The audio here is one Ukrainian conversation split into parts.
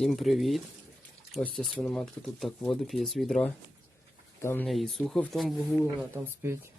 Всім привіт! Ось ця свиноматка тут так воду п'є з відра. Там в неї сухо в тому бугу, вона там спить.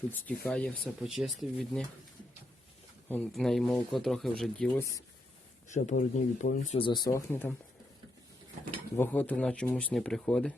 Тут стікає, все почистив від них. Вон, в неї молоко трохи вже ділось. Ще пару днів і повністю засохне там. В охоту вона чомусь не приходить.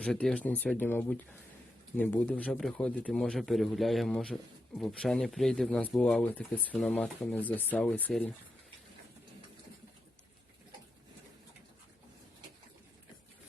Вже тиждень сьогодні, мабуть, не буде вже приходити. Може перегуляє, може взагалі не прийде. В нас бувало таке з свиноматками, засали сильно.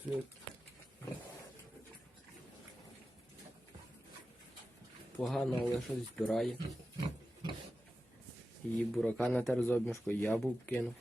Все. Погано, але щось збирає. Її бурака натер з обмішку, яблук кинув.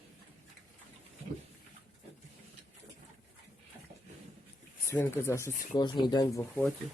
Свинка за щось кожен день в охоті.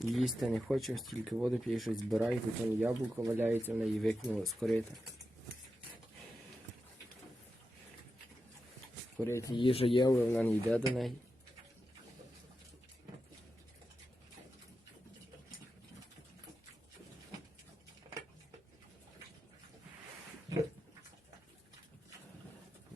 Їсти не хоче, стільки воду п'є, щось збирає, там яблуко валяється, вона її викинула з корита. Курить їжа є, але вона не йде до неї.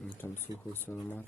Ну, Там сухо все на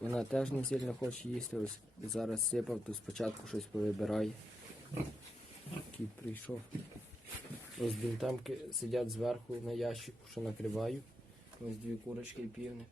Вона теж не сильно хоче їсти, ось зараз сипав, то спочатку щось повибирає. Кіт прийшов. Ось бінтамки сидять зверху на ящику, що накриваю. Ось дві курочки і півни.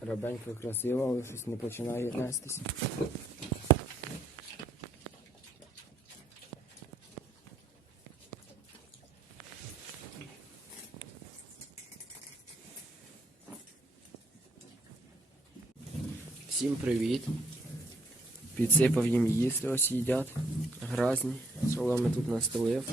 Рабенька красива, але щось не починає нестись. Всім привіт! Підсипав їм їсти, ось їдять. Гразні. Соломи тут настелив.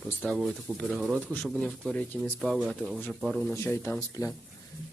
Поставили таку перегородку, щоб вони в кориті не спали, а то вже пару ночей там сплять.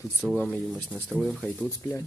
Тут соломи їм ось настелив, хай тут сплять.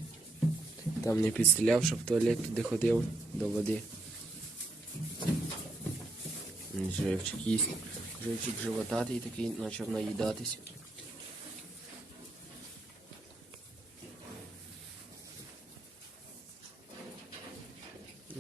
Там не підстріляв, щоб туалет туди ходив до води. Живчик їсть. Живчик животатий такий почав наїдатись.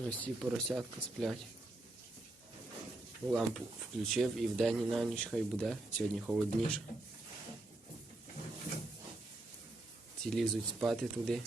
Ось ці поросятка сплять. Лампу включив і вдень і на ніч хай буде. Сьогодні холодніше. Ці лізуть спати туди.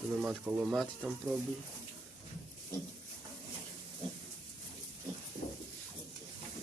Свиноматка ломати там пробує.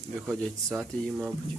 Виходять сати її, мабуть.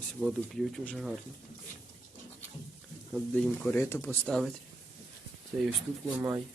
Ось воду п'ють уже гарно. Треба їм корито поставити. Це ось тут ламай.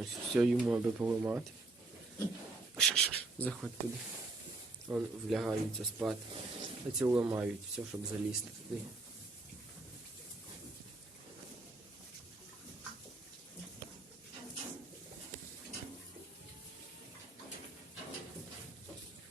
Ось все йому аби поламати. Заходь туди. Вон влягаються спати. А ці ламають все, щоб залізти туди.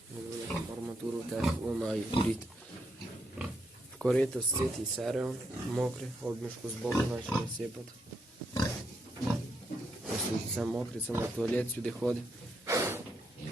Вони Арматуру теж ламають рід. Корито сцит і сереон мокре, обмішку з боку почали сипати. Ось все мокре, це на туалет сюди ходить.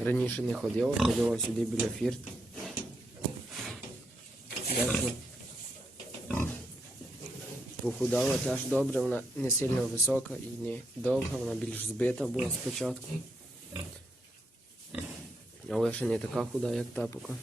Раніше не ходила, ходила сюди біля фірт. Дальше. Похудала теж добре, вона не сильно висока і не довга, вона більш збита була спочатку. Але ще не така худа, як та поки.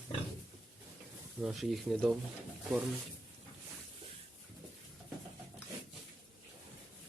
Вона ще їх недовго кормить.